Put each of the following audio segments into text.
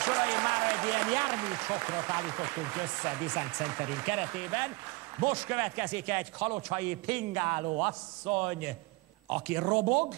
és uraim, már egy ilyen járműcsokrot állítottunk össze Design Centering keretében. Most következik egy kalocsai pingáló asszony, aki robog,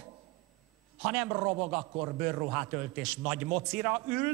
ha nem robog, akkor bőrruhát ölt és nagy mocira ül,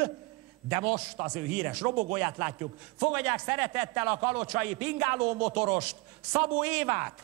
de most az ő híres robogóját látjuk. Fogadják szeretettel a kalocsai pingáló motorost, Szabó Évát!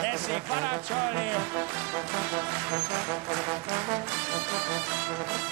Tessék parancsolni!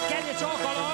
Kennyi csókolom!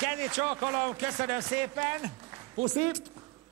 Kennyi csókolom, köszönöm szépen! Puszi!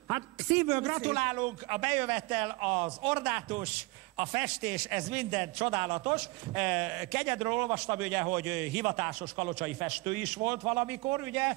Hát szívből gratulálunk a bejövetel, az ordátus, a festés, ez minden csodálatos. Kegyedről olvastam ugye, hogy hivatásos kalocsai festő is volt valamikor, ugye,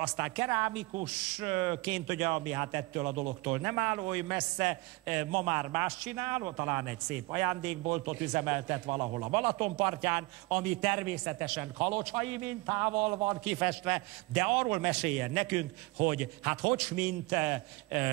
aztán kerámikusként, ugye, ami hát ettől a dologtól nem áll oly messze, ma már más csinál, talán egy szép ajándékboltot üzemeltet valahol a Balaton partján, ami természetesen kalocsai mintával van kifestve, de arról meséljen nekünk, hogy hát hogy mint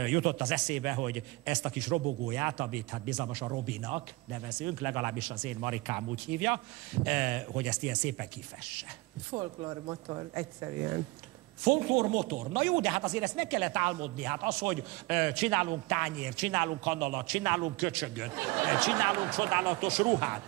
jutott az eszébe, hogy ezt a kis robogóját, amit hát bizalmas a Robinak nevezünk, legalábbis az én Marikám úgy hívja, eh, hogy ezt ilyen szépen kifesse. Folklor motor, egyszerűen. Folklór motor. Na jó, de hát azért ezt meg kellett álmodni. Hát az, hogy ö, csinálunk tányért, csinálunk kanalat, csinálunk köcsögöt, ö, csinálunk csodálatos ruhát.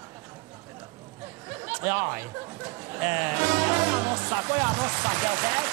Jaj. E, olyan rosszak, olyan rosszak ezek.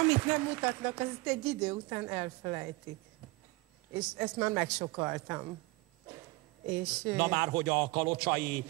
Amit nem mutatnak, azt egy idő után elfelejtik. És ezt már megsokaltam. És Na már, hogy a kalocsai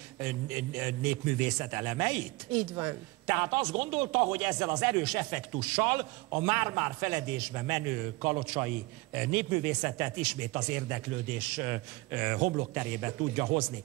népművészet elemeit? így van. Tehát azt gondolta, hogy ezzel az erős effektussal a már-már feledésbe menő kalocsai népművészetet ismét az érdeklődés homlokterébe tudja hozni.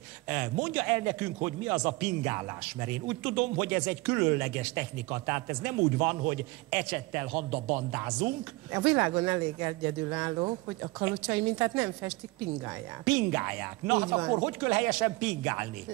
Mondja el nekünk, hogy mi az a pingálás, mert én úgy tudom, hogy ez egy különleges technika, tehát ez nem úgy van, hogy ecsettel handa bandázunk, A világon elég egyedülálló, hogy a kalocsai mintát nem festik, pingálják. pingálják. Na Így hát van. akkor hogy kell helyesen pingálni?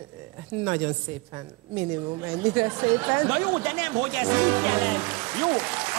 Nagyon szépen, minimum ennyire szépen. Na jó, de nem, hogy ez mit jelent. Jó,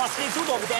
azt én tudom, de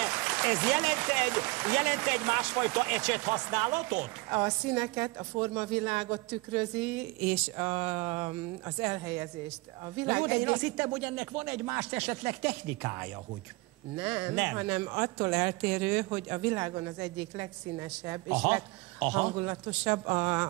ez jelent egy, jelent egy másfajta ecset használatot? A színeket, a formavilágot tükrözi, és a, az elhelyezést. A Na világ jó, de én egyik- azt hittem, hogy ennek van egy más esetleg technikája, hogy... Nem, Nem. nem, hanem attól eltérő, hogy a világon az egyik legszínesebb és Aha, leghangulatosabb a,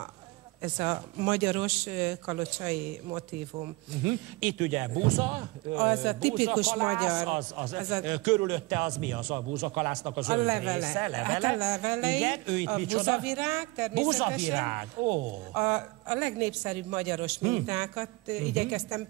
ez a magyaros kalocsai motívum. Uh-huh. Itt ugye búza, Az a tipikus búzakalász, magyar. Az, az, Az a- körülötte az mi az a búzakalásznak az A levele. része? Levele? Hát a levelei, Igen, ő itt a micsoda? buzavirág természetesen. Buzavirág, ó. A, a legnépszerűbb magyaros Hm. mintákat Mhm. uh-huh. igyekeztem ö,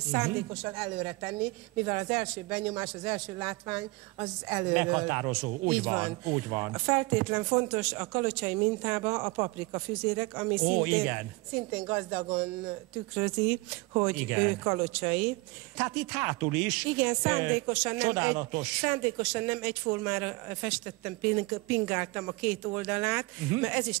szándékosan előre tenni, mivel az első benyomás, az első látvány az előről. Meghatározó, úgy Így van, úgy van. A feltétlen fontos a kalocsai mintába a paprika füzérek, ami Ó, szintén, igen. szintén gazdagon tükrözi, hogy Igen. ő kalocsai. Tehát itt hátul is Igen, szándékosan nem, egy, szándékosan nem egyformára festettem, ping- pingáltam a két oldalát, Mhm. uh-huh. mert ez is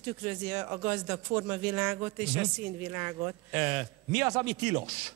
tükrözi a gazdag formavilágot és Mhm. uh-huh. a színvilágot. Ö, mi az, ami tilos?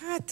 Hát,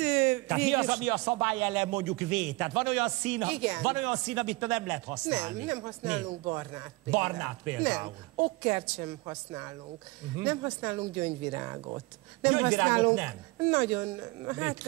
Tehát mi az, ami a szabály ellen mondjuk vé? Tehát van olyan szín, Igen. van olyan szín, amit nem lehet használni. nem, nem használunk barnát például. Barnát például. Nem, okkert sem használunk. Uh-huh. Nem használunk gyöngyvirágot. Nem Gyöngyvirágot használunk, nem? Nagyon, hát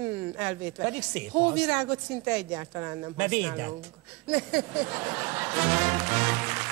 mm, elvétve. Pedig szép az. Hóvirágot szinte egyáltalán nem Mert használunk.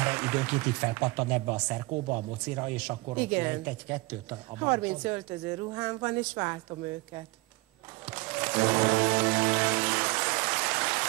Erre időnként így felpattan ebbe a szerkóba, a mocira, és akkor Igen. ott egy-kettőt a, a 30 öltöző ruhám van, és váltom őket.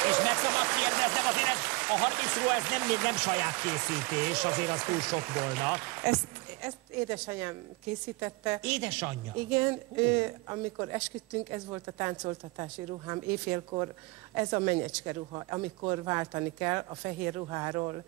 És meg szabad kérdeznem, azért ez, a 30 ruha, ez nem, nem saját készítés, azért az túl sok volna. Ezt, ezt édesanyám készítette. Édesanyja. Igen, ő, amikor esküdtünk, ez volt a táncoltatási ruhám. Éjfélkor ez a menyecske ruha, amikor váltani kell a fehér ruháról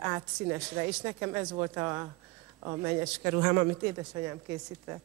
át színesre. És nekem ez volt a, a menyecske ruhám, amit édesanyám készített.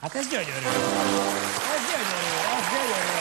Hát ez gyönyörű. Ez gyönyörű, ez gyönyörű.